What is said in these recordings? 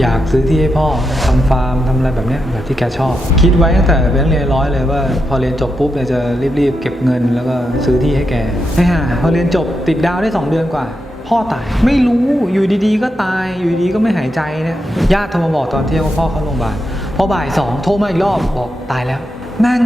อยากซื้อที่ให้พ่อทำฟาร์มทำอะไรแบบนี้แบบที่แกชอบ คิดไว้ตั้งแต่เป็นเรียนร้อยเลยว่า พอเรียนจบปุ๊บเนี่ยจะรีบๆเก็บเงินแล้วก็ซื้อที่ให้แกไอ้ห่าพอเรียนจบติดดาวได้สองเดือนกว่า พ่อตายไม่รู้อยู่ดีๆ ก็ตายอยู่ดีๆก็ไม่หายใจเนี่ยญาติโทรมาบอกตอนเที่ยงว่าพ่อเข้าโรงพยาบาลพอบ่ายสองโทรมาอีกรอบบอกตายแล้ว แม่ง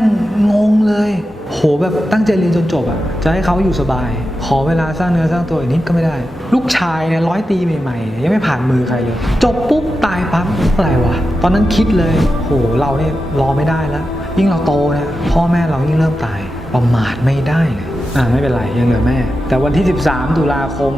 งงเลย โหแบบตั้งใจเรียนจนจบอะ จะให้เขาอยู่สบาย ขอเวลาสร้างเนื้อสร้างตัวอีกนิดก็ไม่ได้ ลูกชายเนี่ยร้อยตีใหม่ๆเนี่ยยังไม่ผ่านมือใครเลย จบปุ๊บตายปั๊บอะไรวะ ตอนนั้นคิดเลย โหเราเนี่ยรอไม่ได้แล้ว ยิ่งเราโตเนี่ยพ่อแม่เรายิ่งเริ่มตาย ประมาทไม่ได้เลย อ่าไม่เป็นไรยังเหลือแม่ แต่วันที่ 13 ตุลาคม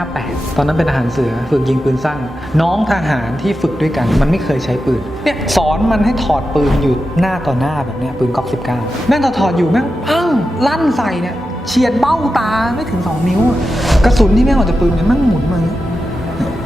2558 ตอนนั้นเป็นทหารเสือฝึกยิงปืนสั้นน้องทหารที่ฝึกด้วยกัน มันไม่เคยใช้ปืนเนี่ยสอนมันให้ถอดปืนอยู่หน้าต่อหน้าแบบเนี้ยปืนก๊อก19 แม่งถอดถอดอยู่แม่งปังลั่นใส่เนี่ยเฉียดเบ้าตาไม่ถึง 2 นิ้ว กระสุนที่แม่งออกจากปืนเนี่ยแม่งหมุนมาอย่างเงี้ย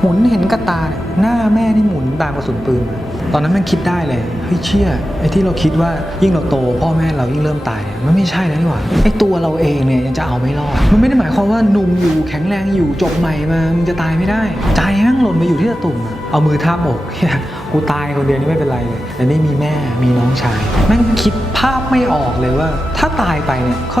หมุนเห็นกระตาเนี่ยหน้าแม่นี่หมุนตามกระสุนปืนมาตอนนั้นมันคิดได้เลยเฮ้ยเชี่ยไอ้ที่เราคิดว่ายิ่งเราโต พ่อแม่เรายิ่งเริ่มตายเนี่ยมันไม่ใช่แล้วนี่หว่าไอ้ตัวเราเองเนี่ยยังจะเอาไม่รอดมันไม่ได้หมายความว่าหนุ่มอยู่แข็งแรงอยู่จบใหม่มามึงจะตายไม่ได้ ใจแม่งหล่นไปอยู่ที่ตะตุ่มเอามือทาบอกเฮียกูตายคนเดียวนี่ไม่เป็นไรเลยแต่นี่มีแม่มีน้องชายแม่งคิดภาพไม่ออกเลยว่า ถ้าตายไปเนี่ยเขา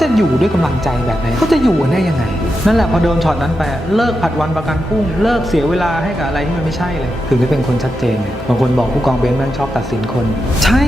จะอยู่ด้วยกำลังใจแบบไหนเขาจะอยู่ได้ยังไง นั่นแหละพอโดนช็อตนั้นไปเลิกผัดวันประกันพรุ่งเลิกเสียเวลาให้กับอะไรที่มันไม่ใช่เลย ถึงได้เป็นคนชัดเจนเนี่ยบางคนบอกผู้กองเบนซ์แม่งชอบตัดสินคน ใช่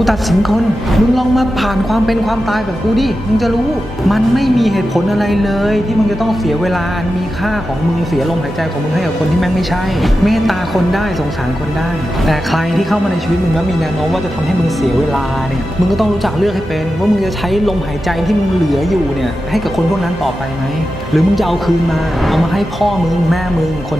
กูตัดสินคน มึงลองมาผ่านความเป็นความตายแบบกูดิ มึงจะรู้ มันไม่มีเหตุผลอะไรเลย ที่มึงจะต้องเสียเวลาอันมีค่าของมึงเสียลมหายใจของมึงให้กับคนที่แม่งไม่ใช่ เมตตาคนได้สงสารคนได้ แต่ใครที่เข้ามาในชีวิตมึงแล้วมีแนวโน้มว่าจะทำให้มึงเสียเวลาเนี่ย มึงก็ต้องรู้จักเลือกให้เป็น ว่ามึงจะใช้ลมหายใจที่มึงเหลืออยู่เนี่ยให้กับคนพวกนั้นต่อไปไหม หรือมึงจะเอาคืนมา เอามาให้พ่อมึงแม่มึงคน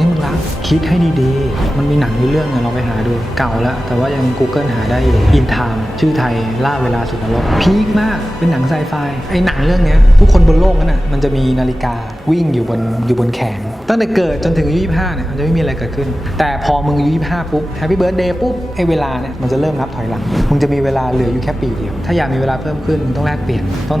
ที่มึงรัก คิดให้ดีๆ มันมีหนังอยู่เรื่องนึงเราไปหาดู เก่าแล้วแต่ว่ายัง Google หาได้อยู่อินทามชื่อไทยล่าเวลาสุดนรกพีคมากเป็นหนังไซไฟไอ้หนังเรื่องเนี้ยทุกคนบนโลกนั้นน่ะมันจะมีนาฬิกาวิ่งอยู่บนอยู่บนแขนตั้งแต่เกิดจนถึงอายุ25เนี่ยมันจะไม่มีอะไรเกิดขึ้น แต่พอมึงอายุ25ปุ๊บแฮปปี้เบิร์ดเดย์ปุ๊บไอ้เวลาเนี่ยมันจะเริ่มนับถอยหลังมึงจะมีเวลาเหลืออยู่แค่ปีเดียว ถ้าอยากมีเวลาเพิ่มขึ้นมึงต้องแลกเปลี่ยน ต้อง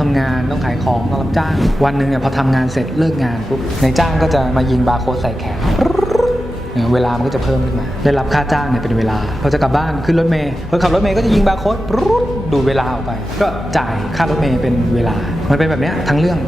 ทำงานต้องขายของต้องรับจ้าง วันหนึ่งเนี่ยพอทำงานเสร็จเลิกงานปุ๊บนายจ้างก็จะมายิงบาร์โค้ดใส่แขน เวลามันก็จะเพิ่มขึ้นมา ได้รับค่าจ้างเนี่ยเป็นเวลาพอจะกลับบ้านขึ้นรถเมย์คนขับรถเมย์ก็จะยิงบาร์โค้ดรุ๊ดดูเวลาออกไป ก็จ่ายค่ารถเมย์เป็นเวลา มันเป็นแบบเนี้ยทั้งเรื่อง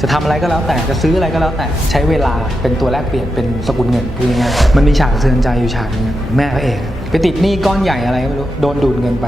จะทำอะไรก็แล้วแต่จะซื้ออะไรก็แล้วแต่ใช้เวลาเป็นตัวแลกเปลี่ยนเป็นสกุลเงินคือยังไงมันมีฉากเทือนใจอยู่ฉากนึงแม่พระเอกไปติดหนี้ก้อนใหญ่อะไรก็ไม่รู้โดนดูดเงินไป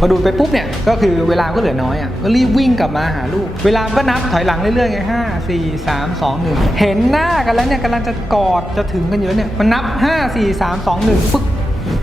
พอดูดไปปุ๊บเนี่ยก็คือเวลาก็เหลือน้อยอะก็รีบวิ่งกลับมาหาลูก เวลาก็นับถอยหลังเรื่อยๆไงห้าสี่สามสองหนึ่งเห็นหน้ากันแล้วเนี่ยกำลังจะกอดจะถึงกันอยู่แล้วเนี่ยมันนับห้าสี่สามสองหนึ่งปึ๊บ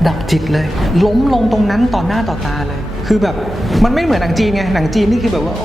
ดับจิตเลย ล้มลงตรงนั้นต่อหน้าต่อตาเลย คือแบบมันไม่เหมือนหนังจีนไงหนังจีนนี่คือแบบว่า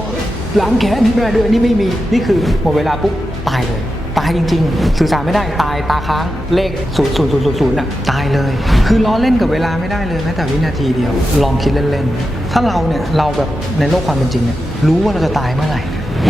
ล้างแค้นที่แม่ด้วยอันนี่ไม่มีนี่คือหมดเวลาปุ๊บตายเลย ตายจริง ๆ สื่อสารไม่ได้ตายตาค้างเลข0 0 0 0 0อะตายเลย คือล้อเล่นกับเวลาไม่ได้เลยแม้แต่วินาทีเดียว ลองคิดเล่นๆถ้าเราเนี่ยเราแบบในโลกความเป็นจริงเนี่ยรู้ว่าเราจะตายเมื่อไหร่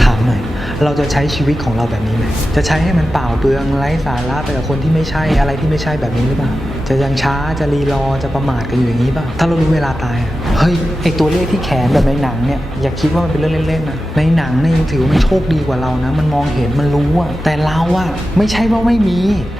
ถามหน่อย เราจะใช้ชีวิตของเราแบบนี้ไหม จะใช้ให้มันเปล่าเปลืองไร้สาระไปกับคนที่ไม่ใช่อะไรที่ไม่ใช่แบบนี้หรือเปล่า จะยังช้าจะรีรอจะประมาทกันอยู่อย่างนี้เปล่าถ้าเรารู้เวลาตายอะเฮ้ยไอตัวเลขที่แขนแบบในหนังเนี่ยอย่าคิดว่ามันเป็นเรื่องเล่นๆนะในหนังเนี่ยยังถือว่ามันโชคดีกว่าเรานะ มันมองเห็นมันรู้อะแต่เราอะไม่ใช่ว่าไม่มี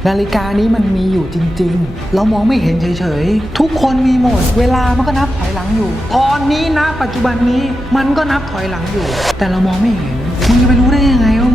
นาฬิกานี้มันมีอยู่จริง ๆ เรามองไม่เห็นเฉยๆทุกคนมีหมด เวลามันก็นับถอยหลังอยู่ ตอนนี้นะปัจจุบันนี้มันก็นับถอยหลังอยู่ แต่เรามองไม่เห็น มึงจะไปรู้ได้ยังไงว่า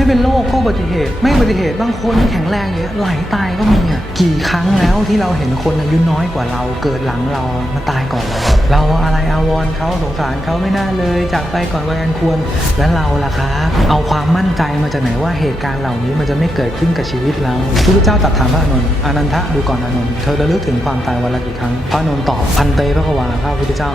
ไม่เป็นโรคก็อุบัติเหตุ ไม่อุบัติเหตุบางคนแข็งแรงอย่างเงี้ยไหลตายก็มีอะกี่ครั้งแล้วที่เราเห็นคนอายุน้อยกว่าเราเกิดหลังเรามาตายก่อนเราเราอะไรอาวรเขาสงสารเขาไม่น่าเลยจากไปก่อนวัยอันควรแล้วเราล่ะครับเอาความมั่นใจมาจากไหนว่าเหตุการณ์เหล่านี้มันจะไม่เกิดขึ้นกับชีวิตเราพระเจ้าตรัสถามพระอนนท์อานันทะดูก่อนอานนท์เธอระลึกถึงความตายวันละกี่ครั้งพระอนนท์ตอบพันเตพระควาพระพุทธเจ้า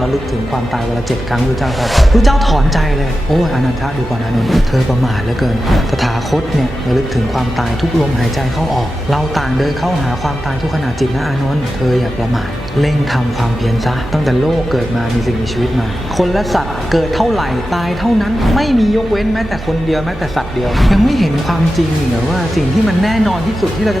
ระลึกถึงความตายวันละเจ็ดครั้งพระเจ้าครับพระเจ้าถอนใจเลยโอ้อานันทะดูก่อนอานนท์เธอประมาทเหลือเกินถาคตเนี่ยระลึกถึงความตายทุกลมหายใจเข้าออก เราต่างเดินเข้าหาความตายทุกขณะจิตนะอานนท์เธออย่าประมาทเร่งทำความเพียรซะ ตั้งแต่โลกเกิดมามีสิ่งมีชีวิตมา คนและสัตว์เกิดเท่าไหร่ตายเท่านั้นไม่มียกเว้นแม้แต่คนเดียวแม้แต่สัตว์เดียว ยังไม่เห็นความจริงหรอว่าสิ่งที่มันแน่นอนที่สุดที่เราจ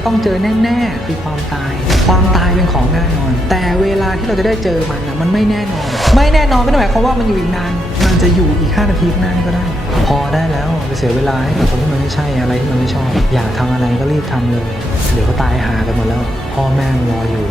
ะต้องเจอแน่ๆคือความตาย ความตายเป็นของแน่นอน แต่เวลาที่เราจะได้เจอมันนะมันไม่แน่นอน ไม่แน่นอนไม่ได้หมายความว่ามันอยู่อีกนาน มันจะอยู่อีก 5 นาทีข้างหน้าก็ได้ พอได้แล้วไปเสียเวลาให้กับคนที่มันไม่ใช่อะไรที่มันไม่ชอบ อยากทำอะไรก็รีบทำเลย เดี๋ยวก็ตายหากันหมดแล้ว พ่อแม่รออยู่